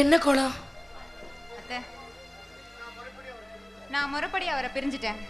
என்ன? கோலம் அத்தை நான் முறைப்படி அவரை பிரிஞ்சிட்டேன்.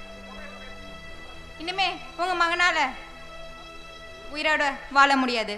இனிமே உங்க மகனால உயிரோட வாழ முடியாது.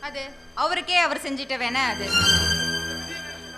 அது அவருக்கே அவர் செஞ்சிட்ட வேணா அது.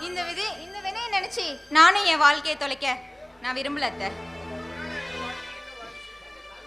இந்த விதி இந்த வினையை நினைச்சு நானும் என் வாழ்க்கையை தொலைக்க நான் விரும்பல அத்தை.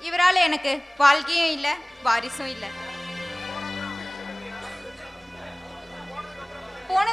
இவரால எனக்கு வாழ்க்கையும் இல்லை வாரிசும் இல்லை.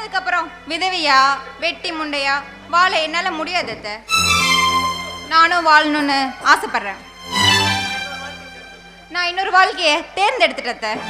அதுக்கப்புறம் விதவியா வெட்டி முண்டையா? வாழ என்னால முடியாது அத்தை. நானும் வாழணும்னு ஆசைப்படுறேன். நான் இன்னொரு வாழ்க்கைய தேர்ந்தெடுத்துட்டேன்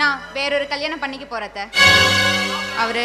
நான் வேறொரு கல்யாணம் பண்ணிக்க போகிறத்த அவர் அவரு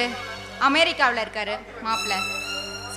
அமெரிக்காவில் இருக்காரு மாப்பிள்ள.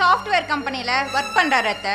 சாஃப்ட்வேர் கம்பெனியில் ஒர்க் பண்ணுறாரு அத்தை.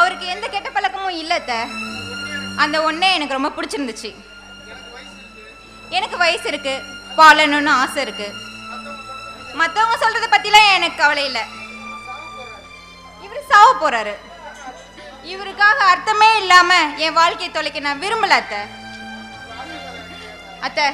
அவருக்கு எந்த கெட்ட பழக்கமும் இல்லைத்த அந்த ஒன்றே எனக்கு ரொம்ப பிடிச்சிருந்துச்சு. எனக்கு வயசு இருக்குது வாழணும்னு ஆசை இருக்கு. மத்தவங்க சொல்றத பத்திலாம் எனக்கு கவலை இல்லை. இவர் சாவ போறாரு. இவருக்காக அர்த்தமே இல்லாம என் வாழ்க்கையை தொலைக்க நான் விரும்பல அத்த. அத்தை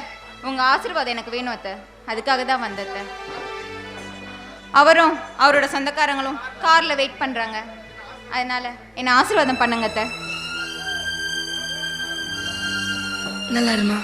உங்க ஆசீர்வாதம் எனக்கு வேணும் அத்தை. அதுக்காக தான் வந்த அவரும் அவரோட சொந்தக்காரங்களும் கார்ல வெயிட் பண்றாங்க. அதனால என்ன ஆசீர்வாதம் பண்ணுங்க அத்தை. நல்லா இருமா?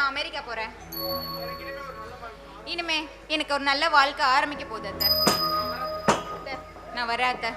நான் அமெரிக்கா போறேன். இனிமே எனக்கு ஒரு நல்ல வாழ்க்கை ஆரம்பிக்க போகுது அத்தை. அத்தை, நான் வரேன் அத்தை.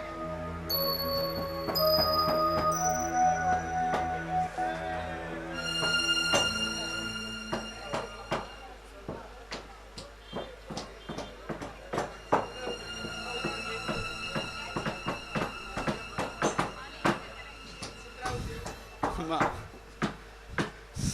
on.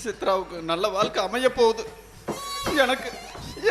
சித்ராவுக்கு நல்ல வாழ்க்கை அமைய போகுது எனக்கு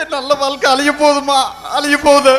என் நல்ல வாழ்க்கை அழிய போகுதுமா அழிய போகுது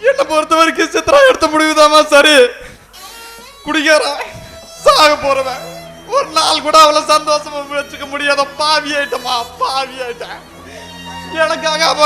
என்னை பொறுத்த வரைக்கும் சித்ரா எடுத்த முடிவுதாமா சரி. குடிகார சாக போறவன். ஒரு நாள் கூட அவளை சந்தோஷமா வச்சுக்க முடியாத பாவி ஆயிட்டமா பாவி ஆயிட்டேன். எனக்காக அவ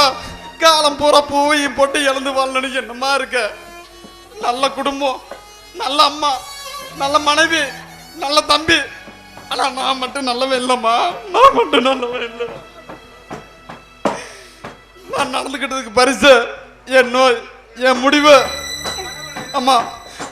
காலம் பூரா பூவையும் போட்டு இழந்து வாழணும் என்னமா இருக்க? நல்ல குடும்பம் நல்ல அம்மா நல்ல மனைவி நல்ல தம்பி ஆனா நான் மட்டும் நல்லவன் இல்லம்மா. நான் மட்டும் நல்லவன் இல்லை. நான் நடந்துக்கிட்டதுக்கு பரிசு என் நோய் என் முடிவு. அம்மா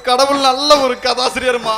கடவுள் நல்ல ஒரு கதாசிரியர்மா.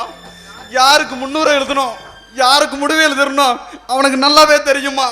யாருக்கு முன்னூரை எழுதணும் யாருக்கு முடிவு எழுதணும் அவனுக்கு நல்லாவே தெரியுமா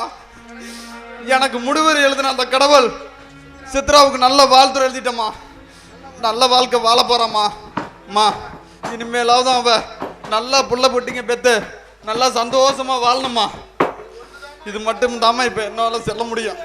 எனக்கு முடிவு எழுதின அந்த கடவுள் சித்ராவுக்கு நல்ல வாழ்த்துறை எழுதிட்டம்மா. நல்ல வாழ்க்கை வாழ போறாம்மா. அம்மா இனிமேலாவது அவ நல்லா புள்ள பொட்டிங்க பெத்து நல்லா சந்தோஷமா வாழணும்மா. இது மட்டும் தாம்மா இப்போ என்னால செல்ல முடியும்.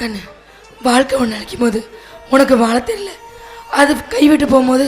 கண்ணு வாழ்க்கை ஒன்று நினைக்கும் போது உனக்கு வாழ தெரியல. அது கைவிட்டு போகும்போது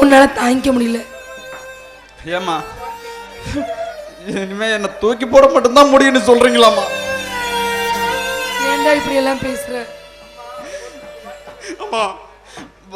உன்னால் தாங்கிக்க முடியல. ஏம்மா இனிமே என்னை தூக்கி போட மட்டும்தான் முடியும்னு சொல்றீங்களாம்மா. ஏன்டா இப்படி எல்லாம் பேசுற? அம்மா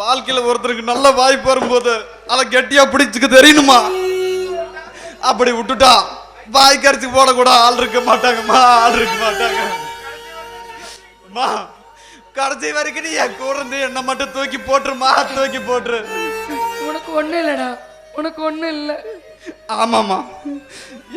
வாழ்க்கையில ஒருத்தருக்கு நல்ல வாய்ப்பு வரும்போது அதை கெட்டியா பிடிச்சுக்க தெரியணுமா அப்படி விட்டுட்டா வாய் கரைச்சு போட கூட ஆள் இருக்க மாட்டாங்கம்மா ஆள் இருக்க மாட்டாங்க. அம்மா கடைசி வரைக்கும் நீ என் கூட இருந்து என்னை மட்டும் தூக்கி போட்டுருமா தூக்கி போட்டுரு. உனக்கு ஒன்றும் இல்லைடா உனக்கு ஒன்றும் இல்லை. ஆமாம்மா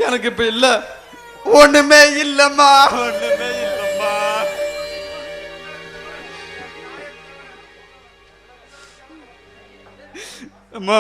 எனக்கு இப்ப இல்ல. ஒண்ணுமே இல்லம்மா. ஒண்ணுமே இல்லம்மா. அம்மா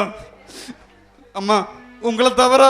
அம்மா உங்களை தவிர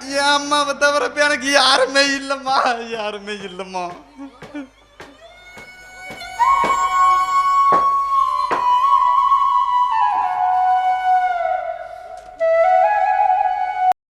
என் அம்மாவை தவிர எனக்கு யாருமே இல்லைம்மா யாருமே இல்லைம்மா.